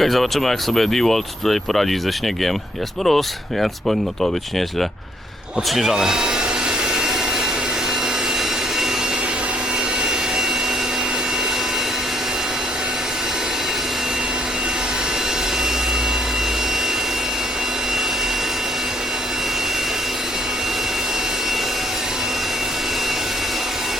Okej, zobaczymy jak sobie DeWalt tutaj poradzi ze śniegiem. Jest mróz, więc powinno to być nieźle odśnieżone.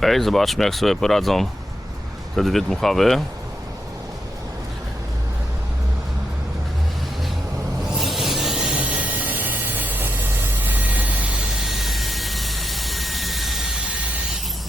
Okej, zobaczmy jak sobie poradzą te dwie dmuchawy.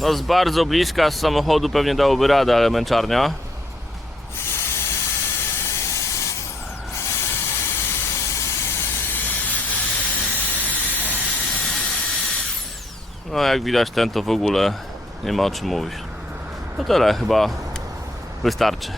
No z bardzo bliska z samochodu pewnie dałoby radę, ale męczarnia. No jak widać ten to w ogóle nie ma o czym mówić. No tyle chyba wystarczy.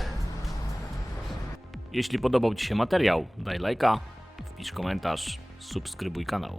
Jeśli podobał Ci się materiał, daj lajka, wpisz komentarz, subskrybuj kanał.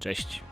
Cześć.